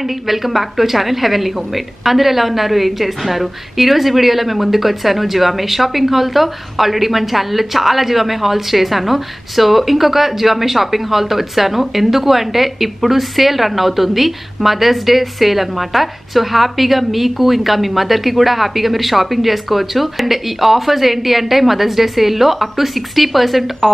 అండి. Welcome back to channel heavenly homemade అందరూ ఎలా ఉన్నారు? ఏం చేస్తున్నారు? ఈరోజు ఈ వీడియోలో మేము ముందుకు వచ్చాను జివామే షాపింగ్ హాల్తో ఆల్రెడీ మన ఛానల్లో చాలా జివామే హాల్స్ చేశాను. సో ఇంకొక జివామే షాపింగ్ హాల్తో వచ్చాను. ఎందుకు అంటే ఇప్పుడు సేల్ రన్ అవుతుంది. మదర్స్ డే సేల్ అనమాట సో హ్యాపీగా మీకు ఇంకా మీ మదర్కి కూడా హ్యాపీగా మీరు షాపింగ్ చేసుకోవచ్చు. అండ్ ఈ ఆఫర్స్ ఏంటి అంటే మదర్స్ డే సేల్లో up to sixty percent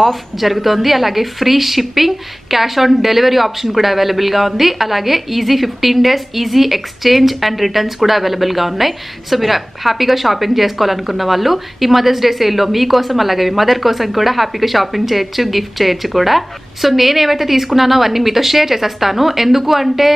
off జరుగుతుంది. అలాగే free shipping cash on delivery option కూడా అవైలబుల్గా ఉంది. అలాగే easy fifteen days easy exchange and returns కూడా అవైలబుల్గా ఉన్నాయి. సో మీరు హ్యాపీగా షాపింగ్ చేసుకోవాలనుకున్న వాళ్ళు ఈ మదర్స్ డే సేల్లో మీకోసం అలాగే మీ మదర్ కోసం కూడా హ్యాపీగా షాపింగ్ చేయొచ్చు గిఫ్ట్ చేయొచ్చు కూడా. సో నేనేమైతే తీసుకున్నానో అవన్నీ మీతో షేర్ చేసేస్తాను. ఎందుకు అంటే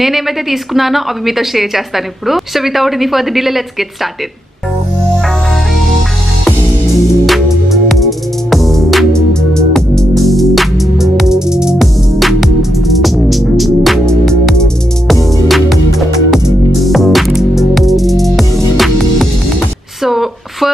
నేనేమైతే తీసుకున్నానో అవి మీతో షేర్ చేస్తాను ఇప్పుడు. So without any further delay let's get started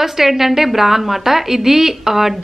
first ఏంటంటే బ్రా అనమాట ఇది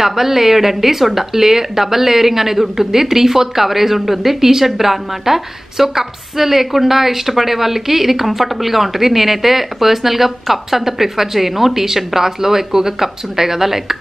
డబల్ లేయర్డ్ అండి. సో లే డబల్ లేయరింగ్ అనేది ఉంటుంది. త్రీ ఫోర్త్ కవరేజ్ ఉంటుంది. టీ షర్ట్ బ్రా అనమాట సో కప్స్ లేకుండా ఇష్టపడే వాళ్ళకి ఇది కంఫర్టబుల్గా ఉంటుంది. నేనైతే పర్సనల్గా కప్స్ అంత ప్రిఫర్ చేయను. టీ షర్ట్ బ్రాస్లో ఎక్కువగా కప్స్ ఉంటాయి కదా లైక్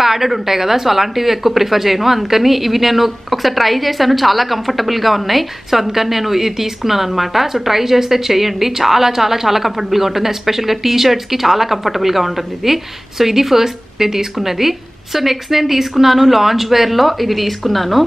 ప్యాడెడ్ ఉంటాయి కదా సో అలాంటివి ఎక్కువ ప్రిఫర్ చేయను. అందుకని ఇవి నేను ఒకసారి ట్రై చేశాను చాలా కంఫర్టబుల్గా ఉన్నాయి. సో అందుకని నేను ఇది తీసుకున్నాను అనమాట సో ట్రై చేస్తే చేయండి. చాలా చాలా చాలా కంఫర్టబుల్గా ఉంటుంది. ఎస్పెషల్గా టీ షర్ట్స్కి చాలా కంఫర్టబుల్గా ఉంటుంది ఇది. సో ఇది ఫస్ట్ నేను తీసుకున్నది. సో నెక్స్ట్ నేను తీసుకున్నాను లాంచ్ వేర్లో ఇది తీసుకున్నాను.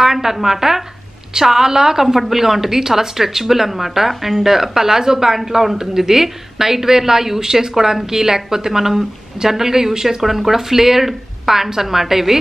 ప్యాంట్ అన్నమాట. చాలా కంఫర్టబుల్గా ఉంటుంది. చాలా స్ట్రెచబుల్ అనమాట అండ్ పలాజో ప్యాంట్లా ఉంటుంది ఇది. నైట్ వేర్లా యూస్ చేసుకోవడానికి లేకపోతే మనం జనరల్గా యూస్ చేసుకోవడానికి కూడా ఫ్లేర్డ్ ప్యాంట్స్ అనమాట ఇవి.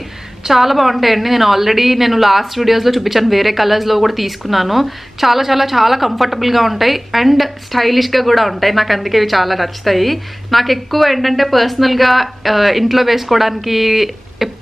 చాలా బాగుంటాయండి. నేను ఆల్రెడీ నేను లాస్ట్ వీడియోస్లో చూపించాను. వేరే కలర్స్లో కూడా తీసుకున్నాను. చాలా చాలా చాలా కంఫర్టబుల్గా ఉంటాయి. అండ్ స్టైలిష్గా కూడా ఉంటాయి. నాకు అందుకే ఇవి చాలా నచ్చుతాయి. నాకు ఎక్కువ ఏంటంటే పర్సనల్గా uh, ఇంట్లో వేసుకోవడానికి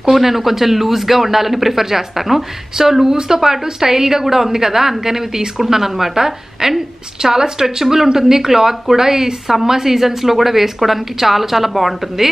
ఎక్కువ నేను కొంచెం లూజ్గా ఉండాలని ప్రిఫర్ చేస్తాను. సో లూజ్తో పాటు స్టైల్గా కూడా ఉంది కదా అందుకని ఇవి తీసుకుంటున్నాను అనమాట అండ్ చాలా స్ట్రెచబుల్ ఉంటుంది క్లాత్ కూడా ఈ సమ్మర్ సీజన్స్లో కూడా వేసుకోవడానికి చాలా చాలా బాగుంటుంది.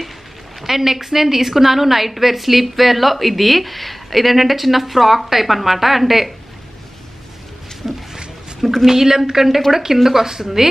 అండ్ నెక్స్ట్ నేను తీసుకున్నాను నైట్ వేర్ స్లీప్ వేర్లో ఇది. ఇదేంటంటే చిన్న ఫ్రాక్ టైప్ అనమాట అంటే మీకు నీ లెంత్ కంటే కూడా కిందకు వస్తుంది.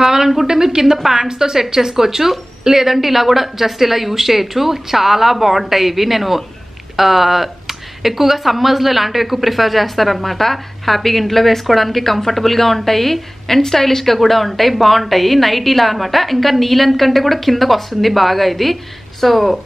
కావాలనుకుంటే మీరు కింద ప్యాంట్స్తో సెట్ చేసుకోవచ్చు. లేదంటే ఇలా కూడా జస్ట్ ఇలా యూజ్ చేయొచ్చు. చాలా బాగుంటాయి ఇవి. నేను ఎక్కువగా సమ్మర్స్లో ఇలాంటివి ఎక్కువ ప్రిఫర్ చేస్తారనమాట హ్యాపీగా ఇంట్లో వేసుకోవడానికి కంఫర్టబుల్గా ఉంటాయి. అండ్ స్టైలిష్గా కూడా ఉంటాయి. బాగుంటాయి. నైట్ ఇలా అనమాట ఇంకా నీలెంత్ కంటే కూడా కిందకు వస్తుంది బాగా ఇది. సో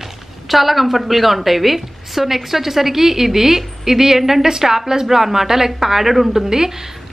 చాలా కంఫర్టబుల్గా ఉంటాయి ఇవి. సో నెక్స్ట్ వచ్చేసరికి ఇది ఇది ఏంటంటే స్ట్రాప్లెస్ బ్రా అనమాట లైక్ ప్యాడెడ్ ఉంటుంది.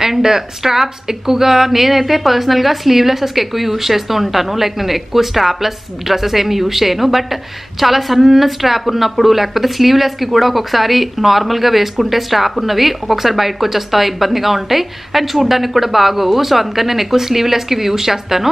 అండ్ స్ట్రాప్స్ uh, ఎక్కువగా నేనైతే పర్సనల్గా స్లీవ్లెసెస్కి ఎక్కువ యూజ్ చేస్తూ ఉంటాను. లైక్ నేను ఎక్కువ స్ట్రాప్లెస్ డ్రెస్సెస్ ఏమి యూజ్ చేయను. బట్ చాలా సన్న స్ట్రాప్ ఉన్నప్పుడు లేకపోతే స్లీవ్లెస్కి కూడా ఒక్కొక్కసారి నార్మల్గా వేసుకుంటే స్ట్రాప్ ఉన్నవి ఒక్కొక్కసారి బయటకు వచ్చేస్తా ఇబ్బందిగా ఉంటాయి. అండ్ చూడడానికి కూడా బాగోవు. సో అందుకని నేను ఎక్కువ స్లీవ్లెస్కి ఇవి యూజ్ చేస్తాను.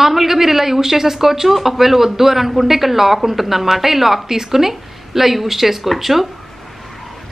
నార్మల్గా మీరు ఇలా యూజ్ చేసేసుకోవచ్చు. ఒకవేళ వద్దు అని అనుకుంటే ఇక్కడ లాక్ ఉంటుంది ఈ లాక్ తీసుకుని ఇలా యూజ్ చేసుకోవచ్చు.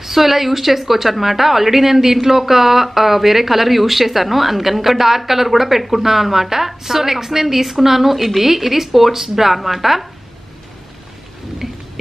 సో ఇలా యూజ్ చేసుకోవచ్చు అనమాట ఆల్రెడీ నేను దీంట్లో ఒక వేరే కలర్ యూజ్ చేశాను. అందుకని డార్క్ కలర్ కూడా పెట్టుకుంటున్నాను అనమాట సో నెక్స్ట్ నేను తీసుకున్నాను ఇది. ఇది స్పోర్ట్స్ బ్రా అనమాట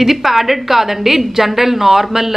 ఇది ప్యాడెడ్ కాదండి. జనరల్ నార్మల్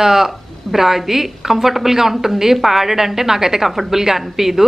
బ్రా ఇది. కంఫర్టబుల్గా ఉంటుంది. ప్యాడెడ్ అంటే నాకైతే కంఫర్టబుల్గా అనిపించదు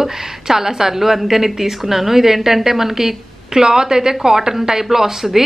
చాలాసార్లు. అందుకని ఇది తీసుకున్నాను. ఇదేంటంటే మనకి క్లాత్ అయితే కాటన్ టైప్లో వస్తుంది.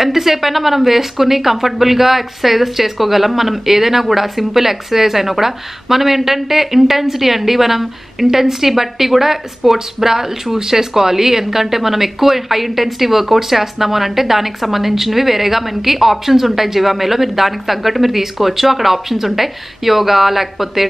ఎంతసేపు అయినా మనం వేసుకుని కంఫర్టబుల్గా ఎక్సర్సైజెస్ చేసుకోగలం. మనం ఏదైనా కూడా సింపుల్ ఎక్సర్సైజ్ అయినా కూడా మనం ఏంటంటే ఇంటెన్సిటీ అండి. మనం ఇంటెన్సిటీ బట్టి కూడా స్పోర్ట్స్ బ్రా చూస్ చేసుకోవాలి. ఎందుకంటే మనం ఎక్కువ హై ఇంటెన్సిటీ వర్కౌట్స్ చేస్తున్నాము అని అంటే దానికి సంబంధించినవి వేరేగా మనకి ఆప్షన్స్ ఉంటాయి జివామేలో. మీరు దానికి తగ్గట్టు మీరు తీసుకోవచ్చు. అక్కడ ఆప్షన్స్ ఉంటాయి. యోగా లేకపోతే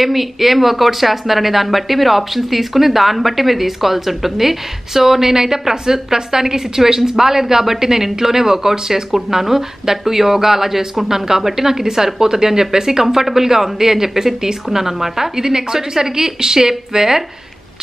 ఏమి ఏం వర్కౌట్స్ చేస్తున్నారనే దాన్ని బట్టి మీరు ఆప్షన్స్ తీసుకుని దాన్ని బట్టి మీరు తీసుకోవాల్సి ఉంటుంది. సో నేనైతే ప్రస్తు ప్రస్తుతానికి సిచ్యువేషన్స్ బాగాలేదు కాబట్టి నేను ఇంట్లోనే వర్కౌట్స్ చేసుకుంటున్నాను దట్టు యోగా అలా చేసుకుంటున్నాను కాబట్టి నాకు ఇది సరిపోతుంది అని చెప్పేసి కంఫర్టబుల్గా ఉంది అని చెప్పేసి తీసుకున్నాను అనమాట ఇది నెక్స్ట్ వచ్చేసరికి షేప్ వేర్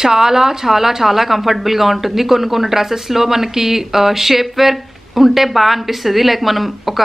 చాలా చాలా చాలా కంఫర్టబుల్గా ఉంటుంది. కొన్ని కొన్ని డ్రెస్సెస్లో మనకి షేప్ వేర్ ఉంటే బాగా అనిపిస్తుంది. లైక్ మనం ఒక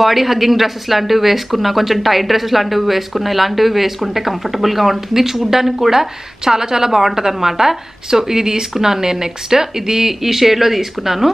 బాడీ హగ్గింగ్ డ్రెస్సెస్ లాంటివి వేసుకున్నా కొంచెం టైట్ డ్రెస్సెస్ లాంటివి వేసుకున్నా ఇలాంటివి వేసుకుంటే కంఫర్టబుల్గా ఉంటుంది. చూడ్డానికి కూడా చాలా చాలా బాగుంటుంది అనమాట సో ఇది తీసుకున్నాను నేను నెక్స్ట్ ఇది ఈ షేడ్లో తీసుకున్నాను.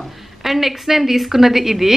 అండ్ నెక్స్ట్ నేను తీసుకున్నది ఇది.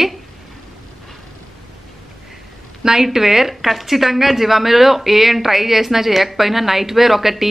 నైట్ వేర్ ఖచ్చితంగా జివామిలో ఏం ట్రై చేసినా చేయకపోయినా నైట్ వేర్ ఒకటి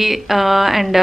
and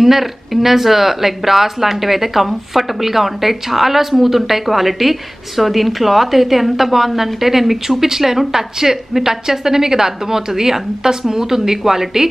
inner inners like bras లాంటివి అయితే కంఫర్టబుల్గా ఉంటాయి. చాలా స్మూత్ ఉంటాయి క్వాలిటీ సో దీని క్లాత్ అయితే ఎంత బాగుందంటే నేను మీకు చూపించలేను. టచ్ మీరు టచ్ చేస్తేనే మీకు అది అర్థమవుతుంది. అంత స్మూత్ ఉంది క్వాలిటీ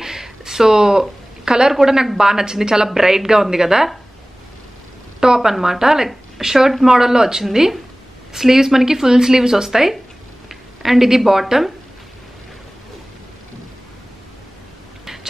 సో కలర్ కూడా నాకు బాగా నచ్చింది. చాలా బ్రైట్గా ఉంది కదా. టాప్ అన్నమాట. లైక్ షర్ట్ మోడల్లో వచ్చింది. స్లీవ్స్ మనకి ఫుల్ స్లీవ్స్ వస్తాయి. అండ్ ఇది బాటమ్.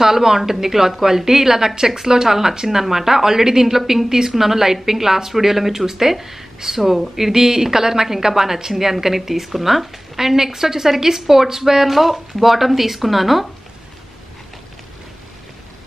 చాలా బాగుంటుంది క్లాత్ క్వాలిటీ. ఇలా నాకు చెక్స్లో చాలా నచ్చింది అనమాట ఆల్రెడీ దీంట్లో పింక్ తీసుకున్నాను. లైట్ పింక్ లాస్ట్ వీడియోలో మీరు చూస్తే. సో ఇది ఈ కలర్ నాకు ఇంకా బాగా నచ్చింది. అందుకని తీసుకున్నా. అండ్ నెక్స్ట్ వచ్చేసరికి స్పోర్ట్స్ వేర్లో బాటమ్ తీసుకున్నాను.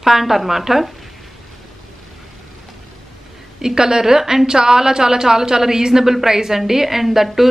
ప్యాంట్ అన్నమాట. ఈ కలర్ అండ్ చాలా చాలా చాలా చాలా రీజనబుల్ ప్రైస్ అండి. అండ్ దట్టు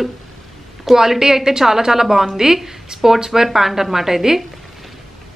క్వాలిటీ అయితే చాలా చాలా బాగుంది. స్పోర్ట్స్ వేర్ ప్యాంట్ అనమాట ఇది.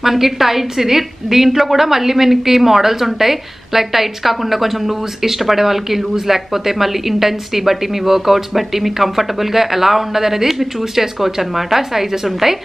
మనకి టైట్స్ ఇది. దీంట్లో కూడా మళ్ళీ మనకి మోడల్స్ ఉంటాయి. లైక్ టైట్స్ కాకుండా కొంచెం లూజ్ ఇష్టపడే వాళ్ళకి లూజ్ లేకపోతే మళ్ళీ ఇంటెన్సిటీ బట్టి మీ వర్కౌట్స్ బట్టి మీ కంఫర్టబుల్గా ఎలా ఉండదు అనేది మీరు చూస్ చేసుకోవచ్చు అనమాట సైజెస్ ఉంటాయి.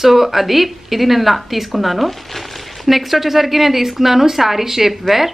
సో అది ఇది నేను తీసుకున్నాను. నెక్స్ట్ వచ్చేసరికి నేను తీసుకున్నాను శారీ షేప్ వేర్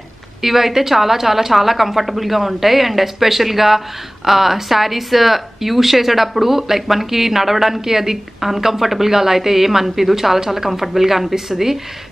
ఇవైతే చాలా చాలా చాలా కంఫర్టబుల్గా ఉంటాయి. అండ్ ఎస్పెషల్గా శారీస్ యూజ్ చేసేటప్పుడు లైక్ మనకి నడవడానికి అది అన్కంఫర్టబుల్గా అలా అయితే ఏం అనిపించదు చాలా చాలా కంఫర్టబుల్గా అనిపిస్తుంది.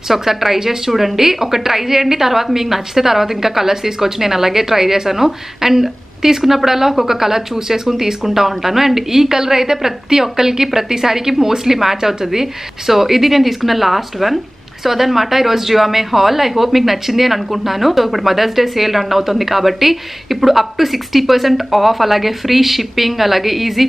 సో ఒకసారి ట్రై చేసి చూడండి. ఒక ట్రై చేయండి తర్వాత మీకు నచ్చితే తర్వాత ఇంకా కలర్స్ తీసుకొచ్చి నేను అలాగే ట్రై చేశాను. అండ్ తీసుకున్నప్పుడల్లా ఒక్కొక్క కలర్ చూస్ చేసుకుని తీసుకుంటా ఉంటాను. అండ్ ఈ కలర్ అయితే ప్రతి ఒక్కరికి ప్రతిసారికి మోస్ట్లీ మ్యాచ్ అవుతుంది. సో ఇది నేను తీసుకున్న లాస్ట్ వన్ సో అదనమాట ఈరోజు జివామే హాల్. ఐ హోప్ మీకు నచ్చింది అని అనుకుంటున్నాను. సో ఇప్పుడు మదర్స్ డే సేల్ రన్ అవుతుంది కాబట్టి ఇప్పుడు up to sixty percent off అలాగే ఫ్రీ షిప్పింగ్ అలాగే easy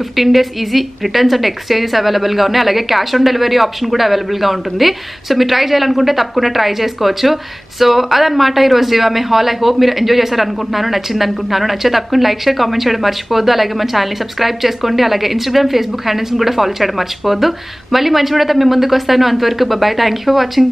fifteen days easy returns and exchanges అవైలబుల్గా ఉన్నాయి. అలాగే క్యాష్ ఆన్ డెలివరీ ఆప్షన్ కూడా అవైలబుల్గా ఉంటుంది. సో మీరు ట్రై చేయాలనుకుంటే తప్పకుండా ట్రై చేసుకోవచ్చు. సో అదనమాట ఈరోజు జివామే హాల్. ఐ హోప్ మీరు ఎంజాయ్ చేశారు అనుకుంటున్నాను నచ్చింది అనుకుంటున్నాను. నచ్చే తప్పకుండా లైక్ షేర్ కామెంట్ చేయడం మర్చిపోద్దు అలాగే మన ఛానల్ని సబ్స్క్రైబ్ చేసుకోండి. అలాగే ఇన్స్టాగ్రామ్ ఫేస్బుక్ హ్యాండిల్స్ని కూడా ఫాలో చేయడం మర్చిపోద్దు మళ్ళీ మంచి కూడా మీ ముందుకు వస్తాను. అంతవరకు bye thank you for watching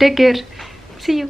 take care see you